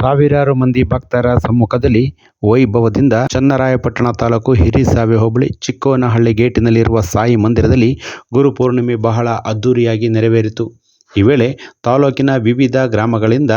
ಸಾವಿರಾರು ಮಂದಿ ಭಕ್ತರ ಸಮ್ಮುಖದಲ್ಲಿ ವೈಭವದಿಂದ ಚನ್ನರಾಯಪಟ್ಟಣ ತಾಲೂಕು ಹಿರಿಸಾವೆ ಹೋಬಳಿ ಚಿಕ್ಕೋನಹಳ್ಳಿ ಗೇಟಿನಲ್ಲಿರುವ ಸಾಯಿ ಮಂದಿರದಲ್ಲಿ ಗುರುಪೂರ್ಣಿಮೆ ಬಹಳ ಅದ್ದೂರಿಯಾಗಿ ನೆರವೇರಿತು. ಈ ವೇಳೆ ತಾಲೂಕಿನ ವಿವಿಧ ಗ್ರಾಮಗಳಿಂದ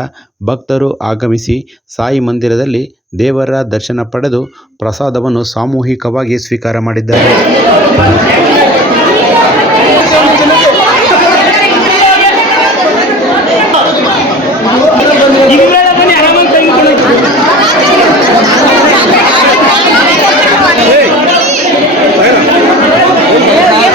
ಭಕ್ತರು ಆಗಮಿಸಿ ಸಾಯಿ ಮಂದಿರದಲ್ಲಿ ದೇವರ ದರ್ಶನ ಪಡೆದು ಪ್ರಸಾದವನ್ನು ಸಾಮೂಹಿಕವಾಗಿ ಸ್ವೀಕಾರ ಮಾಡಿದ್ದಾರೆ.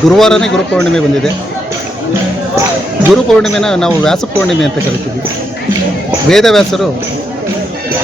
ಗುರುವಾರನೇ ಗುರುಪೌರ್ಣಿಮೆ ಬಂದಿದೆ. ಗುರುಪೌರ್ಣಿಮೆನ ನಾವು ವ್ಯಾಸ ಪೌರ್ಣಿಮೆ ಅಂತ ಕರಿತೀವಿ. ವೇದವ್ಯಾಸರು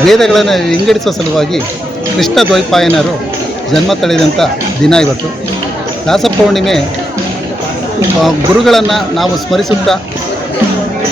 ವೇದಗಳನ್ನು ವಿಂಗಡಿಸುವ ಸಲುವಾಗಿ ಕೃಷ್ಣ ದ್ವೈಪಾಯನರು ಜನ್ಮ ತಳೆದಂಥ ದಿನ ಇವತ್ತು. ವ್ಯಾಸ ಪೌರ್ಣಿಮೆ ಗುರುಗಳನ್ನು ನಾವು ಸ್ಮರಿಸುತ್ತಾ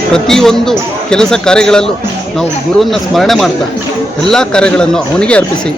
ಪ್ರತಿಯೊಂದು ಕೆಲಸ ಕಾರ್ಯಗಳಲ್ಲೂ ನಾವು ಗುರುವನ್ನು ಸ್ಮರಣೆ ಮಾಡ್ತಾ ಎಲ್ಲ ಕಾರ್ಯಗಳನ್ನು ಅವನಿಗೆ ಅರ್ಪಿಸಿ,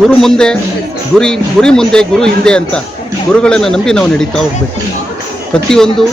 ಗುರು ಮುಂದೆ, ಗುರಿ ಗುರಿ ಮುಂದೆ, ಗುರು ಹಿಂದೆ ಅಂತ ಗುರುಗಳನ್ನು ನಂಬಿ ನಾವು ನಡೀತಾ ಹೋಗ್ಬೇಕು. ಪ್ರತಿಯೊಂದು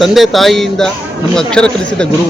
ತಂದೆ ತಾಯಿಯಿಂದ ನಮಗೆ ಅಕ್ಷರ ಕಲಿಸಿದ ಗುರು,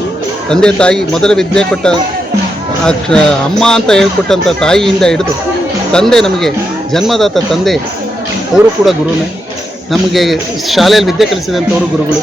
ತಂದೆ ತಾಯಿ ಮೊದಲ ವಿದ್ಯೆ ಕೊಟ್ಟ ಅಕ್ಷ, ಅಮ್ಮ ಅಂತ ಹೇಳ್ಕೊಟ್ಟಂಥ ತಾಯಿಯಿಂದ ಹಿಡಿದು ತಂದೆ ನಮಗೆ ಜನ್ಮದಾತ ತಂದೆ, ಅವರು ಕೂಡ ಗುರುನೇ. ನಮಗೆ ಶಾಲೆಯಲ್ಲಿ ವಿದ್ಯೆ ಕಲಿಸಿದಂಥವರು ಗುರುಗಳು,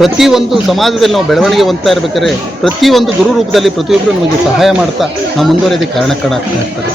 ಪ್ರತಿಯೊಂದು ಸಮಾಜದಲ್ಲಿ ನಾವು ಬೆಳವಣಿಗೆ ಹೊಂದ್ತಾ ಇರ್ಬೇಕಾದ್ರೆ ಪ್ರತಿಯೊಂದು ಗುರು ರೂಪದಲ್ಲಿ ಪ್ರತಿಯೊಬ್ಬರು ನಮಗೆ ಸಹಾಯ ಮಾಡ್ತಾ ನಾವು ಮುಂದುವರೆಯೋದಕ್ಕೆ ಕಾರಣಕ್ಕಡಾಗ್ತಾ ಇರ್ತಾರೆ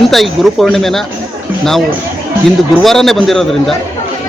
ಇಂಥ ಈ ಗುರು ಪೂರ್ಣಿಮೆನ ನಾವು ಇಂದು ಗುರುವಾರನೇ ಬಂದಿರೋದ್ರಿಂದ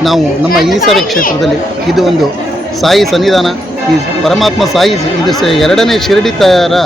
ನಾವು ನಮ್ಮ ಈ ಸಾರಿ ಕ್ಷೇತ್ರದಲ್ಲಿ ಇದು ಒಂದು ಸಾಯಿ ಸನ್ನಿಧಾನ, ಈ ಪರಮಾತ್ಮ ಸಾಯಿ ಇದು ಎರಡನೇ ಶಿರಡಿ ತರ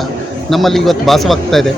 ನಮ್ಮಲ್ಲಿ ಇವತ್ತು ಭಾಸವಾಗ್ತಾ ಇದೆ.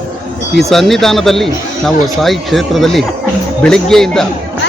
ಈ ಸನ್ನಿಧಾನದಲ್ಲಿ ನಾವು ಸಾಯಿ ಕ್ಷೇತ್ರದಲ್ಲಿ ಬೆಳಗ್ಗೆಯಿಂದ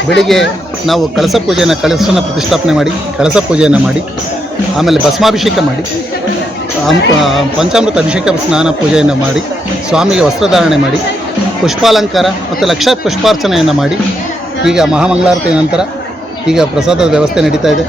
ಬೆಳಿಗ್ಗೆ ನಾವು ಕಳಸ ಪೂಜೆಯನ್ನು ಕಳಸನ ಪ್ರತಿಷ್ಠಾಪನೆ ಮಾಡಿ, ಕಳಸ ಪೂಜೆಯನ್ನು ಮಾಡಿ, ಆಮೇಲೆ ಭಸ್ಮಾಭಿಷೇಕ ಮಾಡಿ ಪಂಚಾಮೃತ ಅಭಿಷೇಕ ಸ್ನಾನ ಪೂಜೆಯನ್ನು ಮಾಡಿ, ಸ್ವಾಮಿಗೆ ವಸ್ತ್ರಧಾರಣೆ ಮಾಡಿ, ಪುಷ್ಪಾಲಂಕಾರ ಮತ್ತು ಲಕ್ಷ ಪುಷ್ಪಾರ್ಚನೆಯನ್ನು ಮಾಡಿ, ಈಗ ಮಹಾಮಂಗಳಾರತಿ ನಂತರ ಈಗ ಪ್ರಸಾದದ ವ್ಯವಸ್ಥೆ ನಡೀತಾ ಇದೆ.